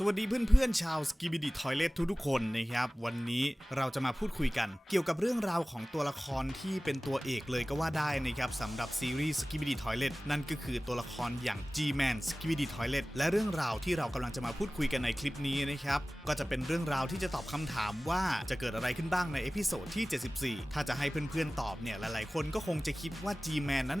สวัสดีเพื่อนๆชาว s k i b i d i Toilet ทุกๆคนนะครับวันนี้เราจะมาพูดคุยกัน เกี่ยวกับเรื่องราวของตัวละครที่เป็นตัวเอกเลยก็ว่าได้นะครับสำหรับซีรีส์ s k i b i d i Toilet นั่นก็คือตัวละครอย่าง G-Man s k i b i d i Toilet และเรื่องราวที่เรากำลังจะมาพูดคุยกันในคลิปนี้นะครับก็จะเป็นเรื่องราวที่จะตอบคำถามว่าจะเกิดอะไรขึ้นบ้างในเอพิโซดที่ 74 ถ้าจะให้เพื่อนๆตอบเนี่ยหลายๆ คนก็คงจะคิดว่า G-Man นั้น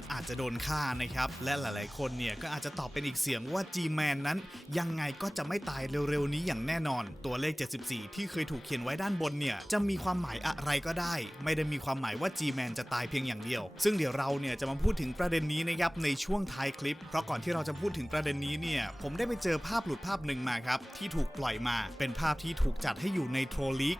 อาจจะโดนฆ่านะครับและหลายๆ คนเนี่ยก็อาจจะตอบเป็นอีกเสียงว่า G-Man นั้นยังไงก็จะไม่ตายเร็วๆนี้อย่างแน่นอน ตัวเลข 74 ที่เคยถูกเขียนไว้ด้านบนเนี่ย จะมีความหมายอะไรก็ได้ ไม่ได้มีความหมายว่า G-Man จะตายเพียงอย่างเดียว ซึ่งเดี๋ยวเราเนี่ยจะมาพูดถึงประเด็นนี้นะครับในช่วงท้ายคลิป เพราะก่อนที่เราจะพูดถึงประเด็นนี้เนี่ยผมได้ไปเจอภาพหลุดภาพหนึ่งมาครับที่ถูกปล่อยมา เป็นภาพที่ถูกจัดให้อยู่ในโทรลิก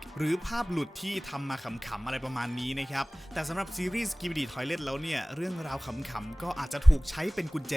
หรือภาพหลุดที่ทำมาขำๆอะไรประมาณนี้นะครับแต่สำหรับซีรีส์ Skibidi Toilet แล้วเนี่ยเรื่องราวขำๆก็อาจจะถูกใช้เป็นกุญแจ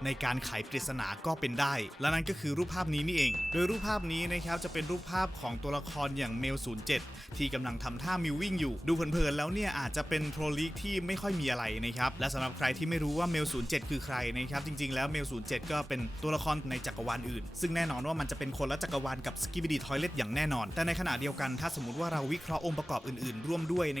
ในการไขปริศนาก็เป็นได้ และนั่นก็คือรูปภาพนี้นี่เองโดยรูปภาพนี้นะครับจะเป็นรูปภาพของตัวละครอย่างเมล 07 ที่กำลังทำท่ามิววิ่งอยู่ ดูเพลินๆแล้วเนี่ยอาจจะเป็นโทรลิกที่ไม่ค่อยมีอะไรนะครับและสำหรับใครที่ไม่รู้ว่าเมล 07 คือใครนะครับจริงๆแล้วเมล 07 ก็เป็นตัวละครในจักรวาลอื่น ซึ่งแน่นอนว่ามันจะเป็นคนละจักรวาลกับ Skibidi Toilet อย่างแน่นอน แต่ในขณะเดียวกันถ้าสมมติว่าเราวิเคราะห์องค์ประกอบอื่นๆ ร่วมด้วยน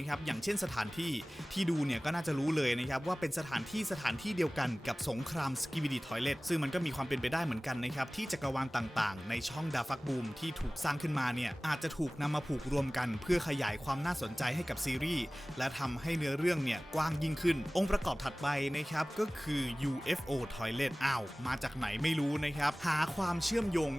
ะครับอย่างเช่นสถานที่ที่ดูเนี่ยก็น่าจะรู้เลยนะครับว่าเป็นสถานที่สถานที่เดียวกันกับสงคราม Skibidi Toilet ซึ่งมันก็มีความเป็นไปได้เหมือนกันนะครับที่จักรวาลต่างๆ ในช่องดาฟักบูมที่ถูกสร้างขึ้นมาเนี่ยอาจจะถูกนำมาผูกรวมกัน เพื่อขยายความน่าสนใจให้กับซีรีส์และทำให้เนื้อเรื่องเนี่ยกว้างยิ่งขึ้น องค์ประกอบถัดไปนะครับก็คือ UFO Toilet อ้าวมาจากไหนไม่รู้นะครับหาความเชื่อมโยง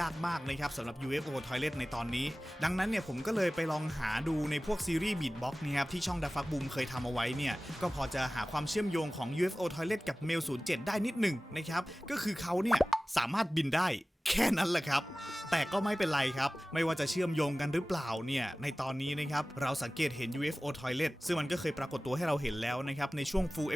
ยากมากนะครับสำหรับ UFO Toilet ในตอนนี้ ดังนั้นเนี่ยผมก็เลยไปลองหาดูในพวกซีรีส์ Beatbox นะครับที่ช่องดาฟักบูมเคยทำเอาไว้เนี่ยก็พอจะหาความเชื่อมโยงของ UFO Toilet กับ Mail 07 ได้นิดหนึ่งนะครับก็คือเขาเนี่ยสามารถบินได้ แค่นั้นแหละครับ แต่ก็ไม่เป็นไรครับ ไม่ว่าจะเชื่อมโยงกันหรือเปล่าเนี่ย ในตอนนี้นะครับ เราสังเกตเห็น UFO Toilet ซึ่งมันก็เคยปรากฏตัวให้เราเห็นแล้วนะครับ ในช่วง full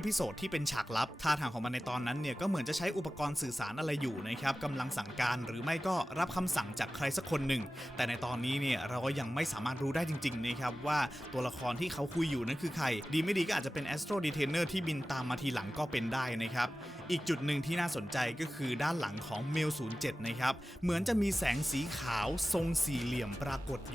episode ที่เป็นฉากลับ ท่าทางของมันในตอนนั้นเนี่ย ก็เหมือนจะใช้อุปกรณ์สื่อสารอะไรอยู่นะครับกำลังสั่งการหรือไม่ก็รับคำสั่งจากใครสักคนหนึ่ง แต่ในตอนนี้เนี่ยเราก็ยังไม่สามารถรู้ได้จริงๆนะครับว่าตัวละครที่เขาคุยอยู่นั้นคือใคร ดีไม่ดีก็อาจจะเป็น Astro Detainer ที่บินตามมาทีหลังก็เป็นได้นะครับอีกจุดหนึ่งที่น่าสนใจก็คือด้านหลังของเมล07นะครับเหมือนจะมีแสงสีขาวทรงสี่เหลี่ยมปรากฏอ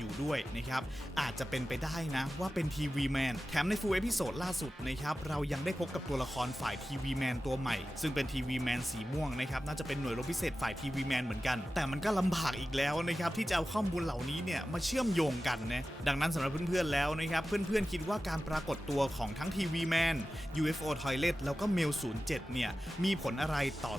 ยู่ด้วยนะครับ อาจจะเป็นไปได้นะว่าเป็นทีวีแมนแถมในฟูลเอพิโซดล่าสุดนะครับเรายังได้พบกับตัวละครฝ่ายทีวีแมนตัวใหม่ ซึ่งเป็นทีวีแมนสีม่วงนะครับน่าจะเป็นหน่วยรบพิเศษฝ่ายทีวีแมนเหมือนกัน แต่มันก็ลำบากอีกแล้วนะครับที่จะเอาข้อมูลเหล่านี้เนี่ยมาเชื่อมโยงกันนะดังนั้นสำหรับเพื่อนๆแล้วนะครับเพื่อนๆคิดว่าการปรากฏตัวของทั้งทีวีแมน UFO Toilet แล้วก็เมล07เนี่ยมีผลอะไรต่อ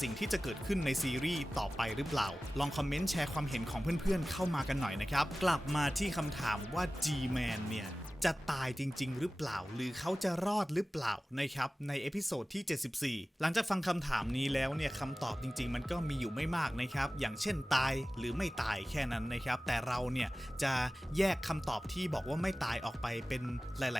สิ่งที่จะเกิดขึ้นในซีรีส์ต่อไปหรือเปล่าลองคอมเมนต์แชร์ความเห็นของเพื่อนๆ เข้ามากันหน่อยนะครับ กลับมาที่คำถามว่า G-Man เนี่ย จะตายจริง ๆ หรือเปล่า หรือเขาจะรอดหรือเปล่านะครับในเอพิโซดที่ 74 หลังจากฟังคำถามนี้แล้วเนี่ยคำตอบจริง ๆ มันก็มีอยู่ไม่มากนะครับอย่างเช่นตายหรือไม่ตายแค่นั้นนะครับแต่เราเนี่ยจะแยกคำตอบที่บอกว่าไม่ตายออกไปเป็นหล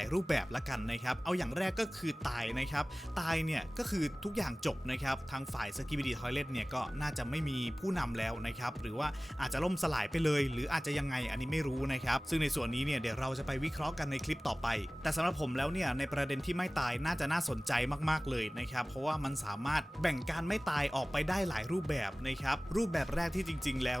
าย ๆ รูปแบบละกันนะครับเอาอย่างแรกก็คือตายนะครับตายเนี่ยก็คือทุกอย่างจบนะครับทางฝ่ายสกิบิดีทอยเลตเนี่ยก็น่าจะไม่มีผู้นำแล้วนะครับหรือว่าอาจจะล่มสลายไปเลย หรืออาจจะยังไงอันนี้ไม่รู้นะครับซึ่งในส่วนนี้เนี่ยเดี๋ยวเราจะไปวิเคราะห์กันในคลิปต่อไป แต่สำหรับผมแล้วเนี่ยในประเด็นที่ไม่ตายน่าจะน่าสนใจมากๆเลยนะครับเพราะว่ามันสามารถแบ่งการไม่ตายออกไปได้หลายรูปแบบนะครับรูปแบบแรกที่จริง ๆ แล้ว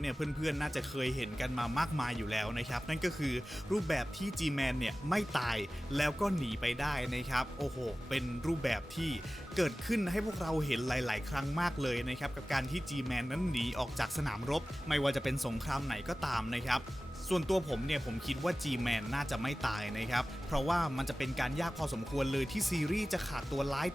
เนี่ยเพื่อนๆน่าจะเคยเห็นกันมามากมายอยู่แล้วนะครับนั่นก็คือรูปแบบที่ G-Man เนี่ยไม่ตายแล้วก็หนีไปได้นะครับโอ้โห เป็นรูปแบบที่เกิดขึ้นให้พวกเราเห็นหลาย ๆ ครั้งมากเลยนะครับกับการที่ G-Man นั้นหนีออกจากสนามรบ ไม่ว่าจะเป็นสงครามไหนก็ตามนะครับส่วนตัวผมเนี่ยผมคิดว่า G-Man น่าจะไม่ตายนะครับ เพราะว่ามันจะเป็นการยากพอสมควรเลยที่ซีรีส์จะขาดตัวร้าย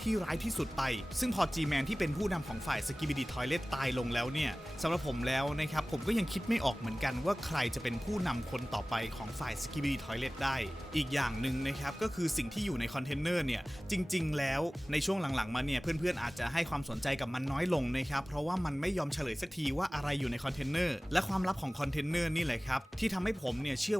ที่ร้ายที่สุดไป ซึ่งพอ G-Man ที่เป็นผู้นำของฝ่าย Skibidi Toilet ตายลงแล้วเนี่ยสำหรับผมแล้วนะครับ ผมก็ยังคิดไม่ออกเหมือนกันว่าใครจะเป็นผู้นำคนต่อไปของฝ่าย Skibidi Toilet ได้ อีกอย่างหนึ่งนะครับก็คือสิ่งที่อยู่ในคอนเทนเนอร์เนี่ยจริง ๆ แล้วในช่วงหลังๆมาเนี่ยเพื่อนๆอาจจะให้ความสนใจกับมันน้อยลงนะครับเพราะว่ามันไม่ยอมเฉลยสักทีว่าอะไรอยู่ในคอนเทนเนอร์และความลับของคอนเทนเนอร์นี่แหละครับที่ทำให้ผมเนี่ยเชื่อ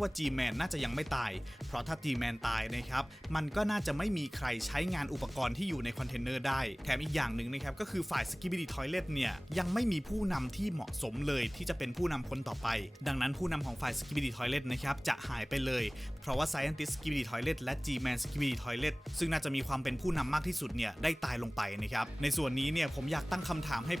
ว่า G-Man น่าจะยังไม่ตาย เพราะถ้า G-Man ตายนะครับมันก็น่าจะไม่มีใครใช้งานอุปกรณ์ที่อยู่ในคอนเทนเนอร์ได้ แถมอีกอย่างหนึ่งนะครับก็คือฝ่าย Skibidi Toilet เนี่ยยังไม่มีผู้นำที่เหมาะสมเลยที่จะเป็นผู้นำคนต่อไป ดังนั้นผู้นำของฝ่าย Skibidi Toilet นะครับจะหายไปเลย เพราะว่า Scientist Skibidi Toilet และ G-Man Skibidi Toilet ซึ่งน่าจะมีความเป็นผู้นำมากที่สุดเนี่ยได้ตายลงไปนะครับในส่วนนี้เนี่ยผมอยากตั้งคำถามให้เ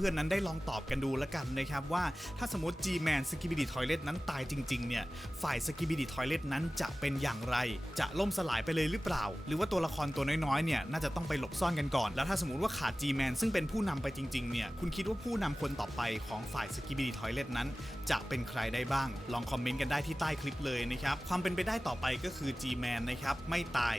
พื่อนๆนั้นได้ลองตอบกันดูแล้วกันนะครับว่าถ้าสมมติ G-Man Skibidi Toilet นั้นตายจริงๆเนี่ยฝ่าย Skibidi Toilet นั้นจะเป็นอย่างไร จะล่มสลายไปเลยหรือเปล่า หรือว่าตัวละครตัวน้อยๆเนี่ยน่าจะต้องไปหลบซ่อนกันก่อน แล้วถ้าสมมติว่าขาด G-Man ซึ่งเป็นผู้นำไปจริงๆเนี่ยคุณคิดว่าผู้นำคนต่อไปของฝ่าย Skibidi Toilet นั้น จะเป็นใครได้บ้าง ลองคอมเมนต์กันได้ที่ใต้คลิปเลยนะครับความเป็นไปได้ต่อไปก็คือ G-Man นะครับไม่ตาย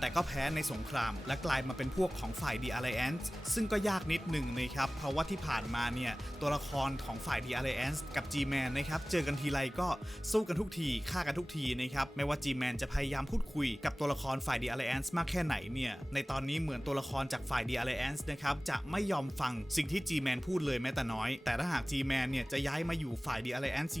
แต่ก็แพ้ในสงคราม และกลายมาเป็นพวกของฝ่าย The Alliance ซึ่งก็ยากนิดหนึ่งนะครับเพราะว่าที่ผ่านมาเนี่ยตัวละครของฝ่าย The Alliance กับ G-Man นะครับเจอกันทีไรก็สู้กันทุกทีฆ่ากันทุกทีนะครับไม่ว่า G-Man จะพยายามพูดคุยกับตัวละครฝ่าย The Alliance มากแค่ไหนเนี่ยในตอนนี้เหมือนตัวละครจากฝ่าย The Alliance นะครับจะไม่ยอมฟังสิ่งที่ G-Man พูดเลยแม้แต่น้อย แต่ถ้าหาก G-Man เนี่ยจะย้ายมาอยู่ฝ่าย The Alliance จ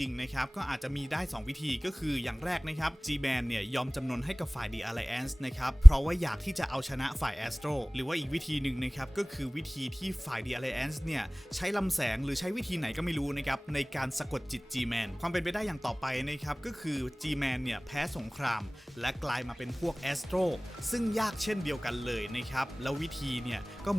ริงๆนะครับก็อาจจะมีได้ 2 วิธีก็คืออย่างแรกนะครับ G-Man เนี่ยยอมจำนนให้กับฝ่าย The Alliance นะครับเพราะว่าอยากที่จะเอาชนะฝ่าย Astro หรือว่าอีกวิธีหนึ่งนะครับก็คือวิธีที่ฝ่าย The Alliance เนี่ยใช้ลำแสงหรือใช้วิธีไหนก็ไม่รู้นะครับในการสะกดจิต G-Man ความเป็นไปได้อย่างต่อไปนะครับก็คือ G-Man เนี่ยแพ้สงคราม และกลายมาเป็นพวก Astro ซึ่งยากเช่นเดียวกันเลยนะครับแล้ววิธีเนี่ยก็เ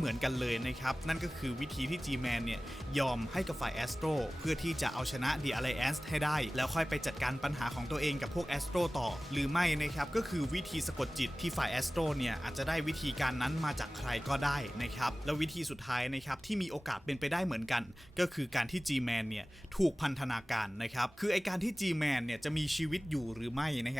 หมือนกันเลยนะครับนั่นก็คือวิธีที่ G-Man เนี่ยยอมให้กับฝ่าย Astro เพื่อที่จะเอาชนะ The Alliance ให้ได้ แล้วค่อยไปจัดการปัญหาของตัวเองกับพวก Astro ต่อ หรือไม่นะครับก็คือวิธีสะกดจิตที่ฝ่าย Astro เนี่ยอาจจะได้วิธีการนั้นมาจากใครก็ได้นะครับแล้ววิธีสุดท้ายนะครับที่มีโอกาสเป็นไปได้เหมือนกัน ก็คือการที่ G-Man เนี่ยถูกพันธนาการนะครับคือไอการที่ G-Man เนี่ยจะมีชีวิตอยู่หรือไม่นะค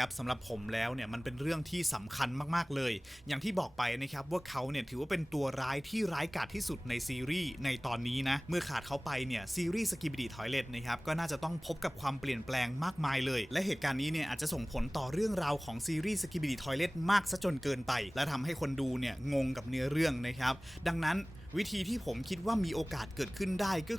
รับสำหรับผมแล้วเนี่ยมันเป็นเรื่องที่สำคัญมากๆเลย อย่างที่บอกไปนะครับว่าเขาเนี่ยถือว่าเป็นตัวร้ายที่ร้ายกาจที่สุดในซีรีส์ในตอนนี้นะเมื่อขาดเขาไปเนี่ยซีรีส์สกิบิดีทอยเลตนะครับก็น่าจะต้องพบกับความเปลี่ยนแปลงมากมายเลย และเหตุการณ์นี้เนี่ยอาจจะส่งผลต่อเรื่องราวของซีรีส์สกิบิดีทอยเลตมากซะจนเกินไป และทำให้คนดูเนี่ยงงกับเนื้อเรื่องนะครับดังนั้น วิธีที่ผมคิดว่ามีโอกาสเกิดขึ้นได้ก็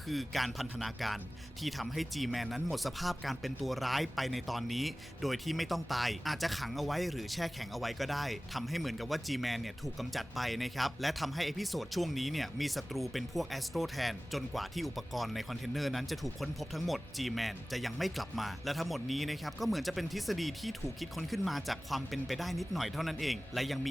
คือการพันธนาการ ที่ทำให้ G-Man นั้นหมดสภาพการเป็นตัวร้ายไปในตอนนี้ โดยที่ไม่ต้องตาย อาจจะขังเอาไว้หรือแช่แข็งเอาไว้ก็ได้ทำให้เหมือนกับว่า G-Man เนี่ยถูกกำจัดไปนะครับ และทำให้เอพิโซดช่วงนี้เนี่ยมีศัตรูเป็นพวก Astro แทน จนกว่าที่อุปกรณ์ในคอนเทนเนอร์นั้นจะถูกค้นพบทั้งหมด G-Man จะยังไม่กลับมา และทั้งหมดนี้นะครับก็เหมือนจะเป็นทฤษฎีที่ถูกคิดค้นขึ้นมาจากความเป็นไปได้นิดหน่อยเท่านั้นเอง และยังมี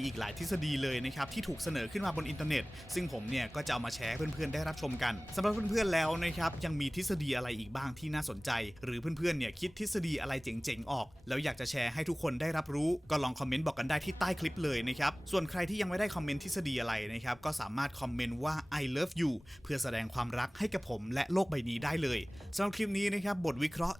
อีกหลายทฤษฎีเลยนะครับที่ถูกเสนอขึ้นมาบนอินเทอร์เน็ต ซึ่งผมเนี่ยก็จะเอามาแชร์เพื่อนๆได้รับชมกันสำหรับเพื่อนๆแล้วนะครับยังมีทฤษฎีอะไรอีกบ้างที่น่าสนใจ หรือเพื่อนๆเนี่ยคิดทฤษฎีอะไรเจ๋งๆออก แล้วอยากจะแชร์ให้ทุกคนได้รับรู้ ก็ลองคอมเมนต์บอกกันได้ที่ใต้คลิปเลยนะครับส่วนใครที่ยังไม่ได้คอมเมนต์ทฤษฎีอะไรนะครับก็สามารถคอมเมนต์ว่า I love you เพื่อแสดงความรักให้กับผมและโลกใบนี้ได้เลยสำหรับคลิปนี้นะครับบทวิเคราะห์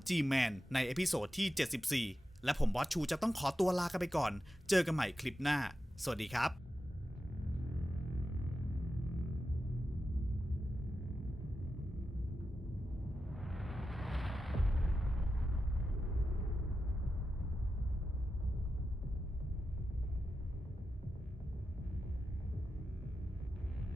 G-Man ในเอพิโซดที่ 74 และผมบอสชูจะต้องขอตัวลากันไปก่อน เจอกันใหม่คลิปหน้า สวัสดีครับ